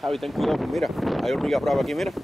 Javi, ten cuidado, mira, hay hormigas bravas aquí, mira. ¿Eh?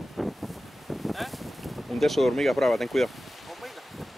Un de esos de hormigas bravas, ten cuidado.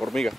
Hormiga. Hormiga.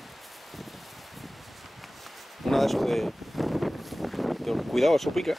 Una de esos de, de- Cuidado, eso pica.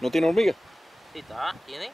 ¿No tiene hormiga? Sí está, tiene.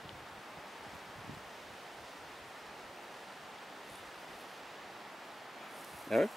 A ver.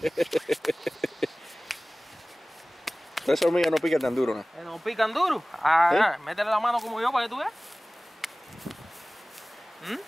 Pero esa hormiga no pica tan duro, ¿no? Eh, no pican duro. Ah, métele la mano como yo para que tú veas. ¿Mm?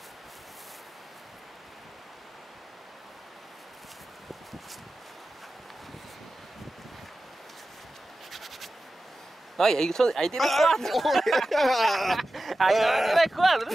Ay, ahí, ahí tienes cuatro. Ahí tienes cuatro.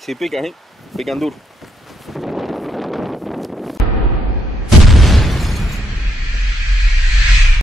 Sí pican, ¿eh? Pican duro.